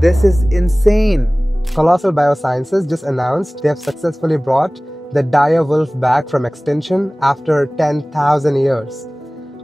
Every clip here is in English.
This is insane. Colossal Biosciences just announced they have successfully brought the dire wolf back from extinction after 10,000 years.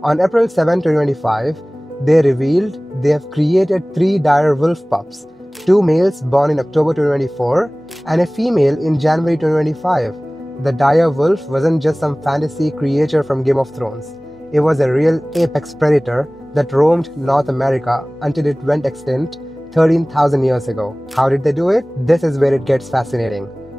On April 7, 2025, they revealed they have created three dire wolf pups two males born in October 2024 and a female in January 2025. The dire wolf wasn't just some fantasy creature from Game of Thrones, it was a real apex predator that roamed North America until it went extinct 13,000 years ago. How did they do it? This is where it gets fascinating.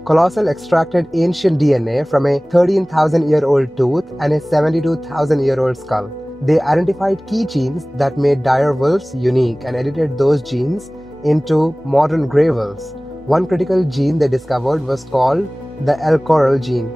Colossal extracted ancient DNA from a 13,000 year old tooth and a 72,000 year old skull. They identified key genes that made dire wolves unique and edited those genes into modern grey wolves. One critical gene they discovered was called the LCORL gene,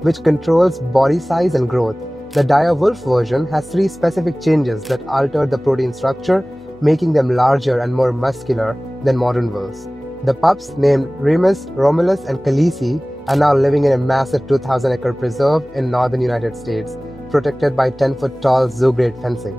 which controls body size and growth. The dire wolf version has three specific changes that alter the protein structure, making them larger and more muscular than modern wolves. The pups, named Remus, Romulus, and Khaleesi, are now living in a massive 2,000 acre preserve in northern United States, protected by 10 foot tall zoo grade fencing.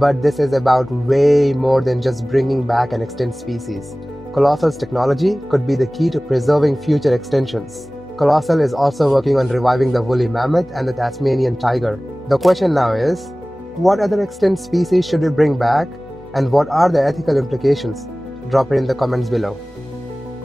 But this is about way more than just bringing back an extinct species. Colossal's technology could be the key to preserving future extinctions. Colossal is also working on reviving the woolly mammoth and the Tasmanian tiger. The question now is what other extinct species should we bring back, and what are the ethical implications? Drop it in the comments below.